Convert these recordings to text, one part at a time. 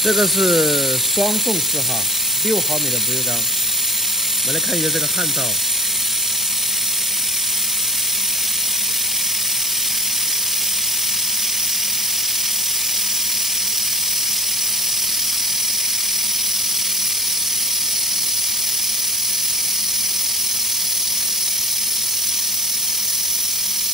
这个是双缝式哈，六毫米的不锈钢。我们来看一下这个焊道。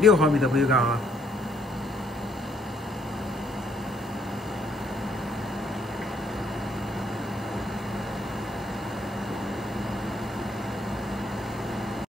六毫米的不锈钢啊。